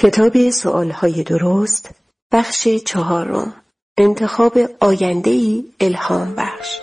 کتاب سوالهای درست بخش چهارم. انتخاب آینده ای الهام بخش.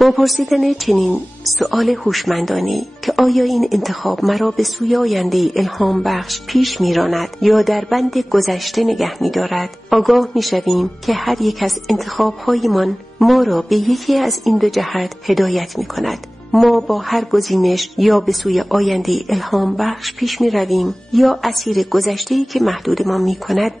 با پرسیدن چنین سؤال هوشمندانه که آیا این انتخاب مرا به سوی آینده الهام بخش پیش میراند یا در بند گذشته نگه میدارد آگاه می‌شویم که هر یک از انتخابهایمان ما را به یکی از این دو جهت هدایت می کند ما با هر گزینش یا به سوی آینده الهام بخش پیش می رویم یا اسیر گذشته که محدود ما می کند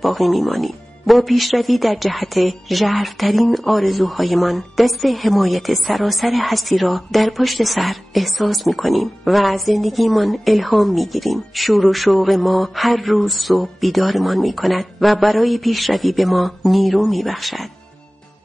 باقی می مانیم. با پیشروی در جهت ژرفترین آرزوهایمان دست حمایت سراسر هستی را در پشت سر احساس می کنیم و از زندگیمان الهام می گیریم. شور و شوق ما هر روز صبح بیدارمان می کند و برای پیشروی به ما نیرو می بخشد.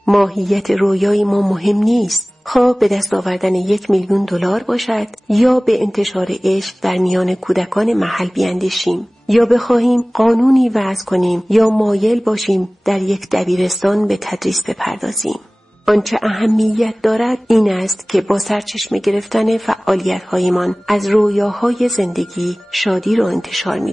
ماهیت رویای ما مهم نیست خواه به دست آوردن یک میلیون دلار باشد یا به انتشار عشق در میان کودکان محل بیاندیشیم یا بخواهیم قانونی وضع کنیم یا مایل باشیم در یک دبیرستان به تدریس بپردازیم آنچه اهمیت دارد این است که با سرچشمه گرفتن فعالیت هایمان از رویاهای زندگی شادی را انتشار می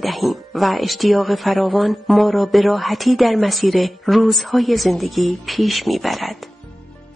دهیم و اشتیاق فراوان ما را به راحتی در مسیر روزهای زندگی پیش می برد.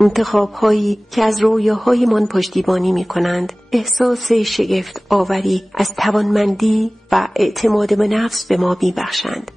انتخاب هایی که از رویاهایمان پشتیبانی می کنند احساس شگفت آوری از توانمندی و اعتماد به نفس به ما می بخشند.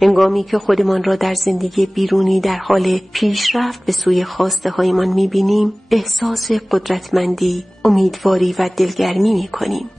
انگامی که خودمان را در زندگی بیرونی در حال پیشرفت به سوی خواسته هایمان می بینیم احساس قدرتمندی، امیدواری و دلگرمی می کنیم.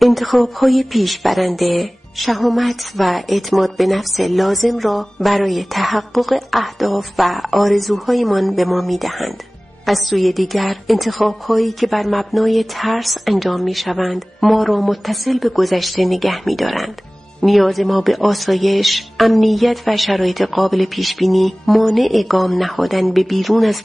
انتخاب های پیش برنده شهامت و اعتماد به نفس لازم را برای تحقق اهداف و آرزوهایمان به ما می دهند. از سوی دیگر انتخاب هایی که بر مبنای ترس انجام می شوند ما را متصل به گذشته نگه می دارند. نیاز ما به آسایش، امنیت و شرایط قابل پیش بینی مانع گام نهادن به بیرون از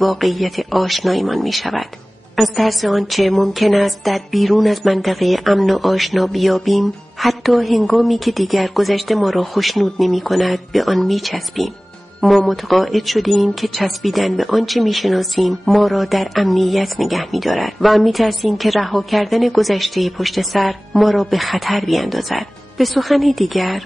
واقعیت آشنایمان می شود. از ترس آنچه ممکن است در بیرون از منطقه امن و آشنا بیابیم حتی هنگامی که دیگر گذشته ما را خوشنود نمی کند به آن می چسبیم. ما متقاعد شدیم که چسبیدن به آنچه می‌شناسیم ما را در امنیت نگه میدارد و میترسیم که رها کردن گذشته پشت سر ما را به خطر بیاندازد به سخن دیگر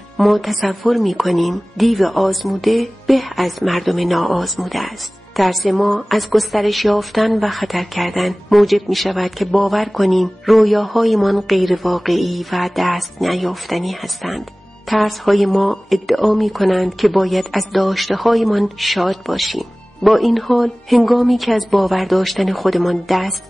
ما تصور می کنیم دیو آزموده به از مردم ناآزموده است ترس ما از گسترش یافتن و خطر کردن موجب می شود که باور کنیم رویاهایمان غیر واقعی و دست نیافتنی هستند. ترس های ما ادعا می کنند که باید از داشته هایمان شاد باشیم. با این حال هنگامی که از باور داشتن خودمان دست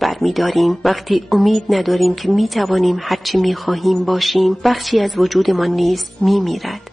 برمیداریم وقتی امید نداریم که می توانیم هرچی می خواهیم باشیم بخشی از وجودمان نیز می میرد.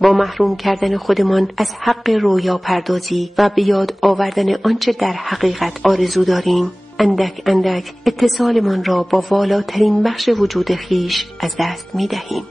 با محروم کردن خودمان از حق رویا پردازی و به یاد آوردن آنچه در حقیقت آرزو داریم اندک اندک اتصالمان را با والاترین بخش وجود خیش از دست می دهیم.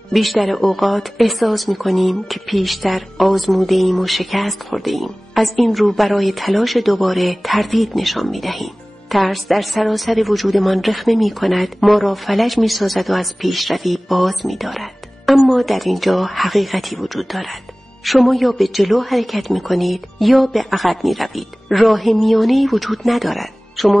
بیشتر اوقات احساس می کنیم که پیشتر آزموده ایم و شکست خورده ایم. از این رو برای تلاش دوباره تردید نشان می دهیم. ترس در سراسر وجودمان رخنه می کند ما را فلج می سازد و از پیشروی باز می دارد. اما در اینجا حقیقتی وجود دارد شما یا به جلو حرکت می کنید یا به عقب می روید. راه میانه وجود ندارد. شما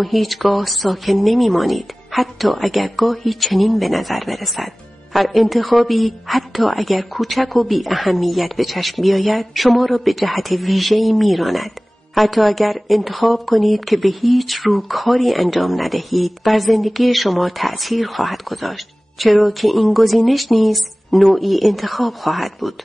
هیچگاه ساکن نمی مانید. حتی اگر گاهی چنین به نظر برسد. هر انتخابی حتی اگر کوچک و بی اهمیت به چشم بیاید شما را به جهت ویژه‌ای میراند. حتی اگر انتخاب کنید که به هیچ رو کاری انجام ندهید بر زندگی شما تأثیر خواهد گذاشت. چرا که این گزینش نیز نوعی انتخاب خواهد بود.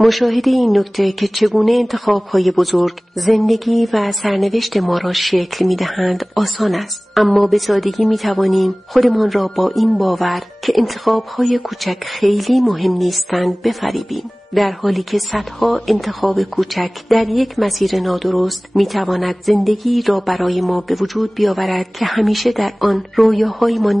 مشاهده این نکته که چگونه انتخاب های بزرگ زندگی و سرنوشت ما را شکل می دهند آسان است. اما به سادگی می توانیم خودمان را با این باور که انتخاب های کوچک خیلی مهم نیستند بفریبیم. در حالی که صدها انتخاب کوچک در یک مسیر نادرست می تواند زندگی را برای ما به وجود بیاورد که همیشه در آن رویاهایمان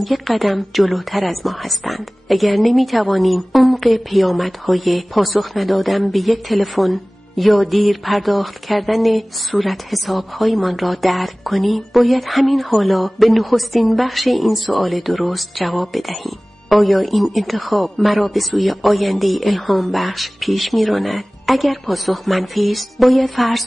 یک قدم جلوتر از ما هستند. اگر نمی توانیم پیامدهای پاسخ ندادن به یک تلفن یا دیر پرداخت کردن صورت حسابهایمان را درک کنیم باید همین حالا به نخستین بخش این سؤال درست جواب بدهیم. آیا این انتخاب مرا به سوی آینده الهام بخش پیش میراند؟ اگر پاسخ منفی است باید فرض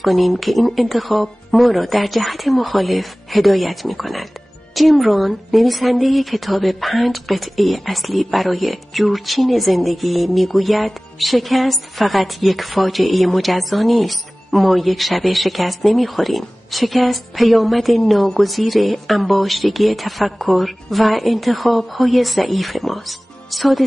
کنیم که این انتخاب ما را در جهت مخالف هدایت می کند جیم ران نویسنده کتاب پنج قطعه اصلی برای جورچین زندگی می‌گوید شکست فقط یک فاجعه مجزا نیست. ما یک شبه شکست نمی‌خوریم. شکست پیامد ناگزیر انباشتگی تفکر و انتخاب های ضعیف ماست. ساده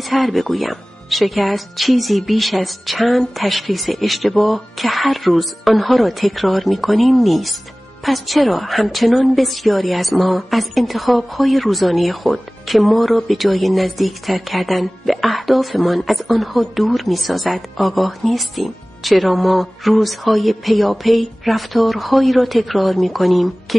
تر بگویم شکست چیزی بیش از چند تشخیص اشتباه که هر روز آنها را تکرار می کنیم نیست. پس چرا همچنان بسیاری از ما از انتخابهای روزانه خود که ما را به جای نزدیکتر کردن به اهدافمان از آنها دور می سازد آگاه نیستیم؟ چرا ما روزهای پیاپی رفتارهایی را تکرار می کنیم که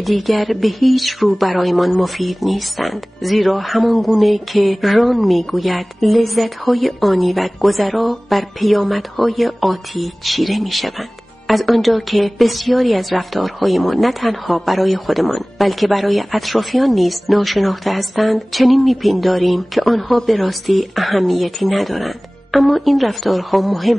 دیگر به هیچ رو برایمان مفید نیستند زیرا همان گونه که ران می گوید لذتهای آنی و گذرا بر پیامدهای آتی چیره می شوند از آنجا که بسیاری از رفتارهای ما نه تنها برای خودمان بلکه برای اطرافیان نیز ناشناخته هستند چنین میپنداریم که آنها به راستی اهمیتی ندارند. اما این رفتارها مهم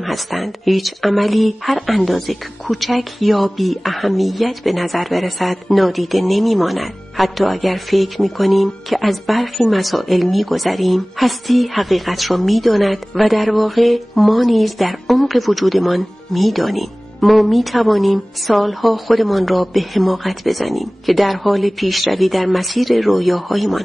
هستند. هیچ عملی هر اندازه کوچک یا بی اهمیت به نظر برسد نادیده نمیماند. حتی اگر فکر می کنیم که از برخی مسائل می گذریم هستی حقیقت را می داند و در واقع ما نیز در عمق وجودمان می دانیم. ما می توانیم سالها خودمان را به حماقت بزنیم که در حال پیشروی در مسیر رویاهایمان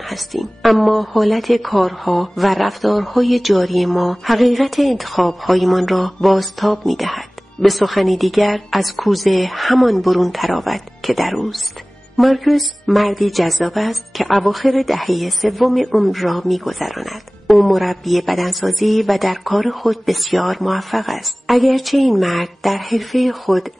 هستیم اما حالت کارها و رفتارهای جاری ما حقیقت انتخابهایمان را بازتاب می دهد. به سخنی دیگر از کوزه همان برون تراود که در اوست. مارکوس مردی جذاب است که اواخر دهه سوم عمر را میگذراند او مربی بدنسازی و در کار خود بسیار موفق است. اگرچه این مرد در حرفه خود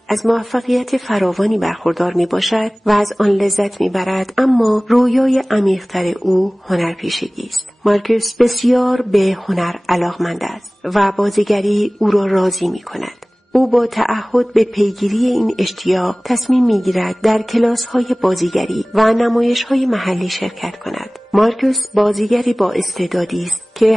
از موفقیت فراوانی برخوردار می باشد و از آن لذت می برد اما رویای عمیقتر او هنرپیشگی است. مارکوس بسیار به هنر علاقمند است و بازیگری او را راضی می کند او با تعهد به پیگیری این اشتیاق تصمیم می‌گیرد در کلاس های بازیگری و نمایش های محلی شرکت کند. مارکوس بازیگری با استعدادی است که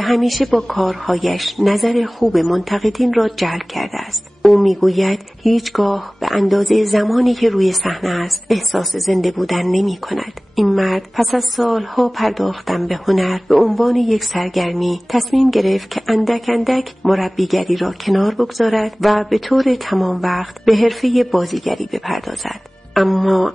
همیشه با کارهایش نظر خوب منتقدین را جلب کرده است. او می‌گوید هیچگاه به اندازه زمانی که روی صحنه است احساس زنده بودن نمی کند. این مرد پس از سالها پرداختن به هنر به عنوان یک سرگرمی تصمیم گرفت که اندک اندک مربیگری را کنار بگذارد و به طور تمام وقت به حرفه بازیگری بپردازد. اما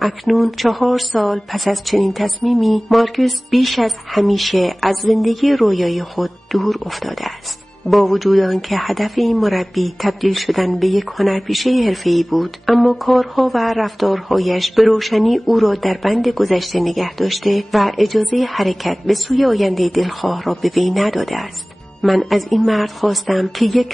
اکنون چهار سال پس از چنین تصمیمی مارکوس بیش از همیشه از زندگی رویای خود دور افتاده است. با وجود آنکه هدف این مربی تبدیل شدن به یک هنرپیشه حرفه‌ای بود اما کارها و رفتارهایش به روشنی او را در بند گذشته نگه داشته و اجازه حرکت به سوی آینده دلخواه را به وی نداده است من از این مرد خواستم که یک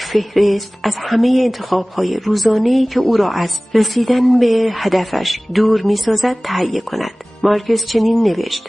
فهرست از همه انتخاب های روزانه که او را از رسیدن به هدفش دور می سازد تهیه کند. مارکس چنین نوشت.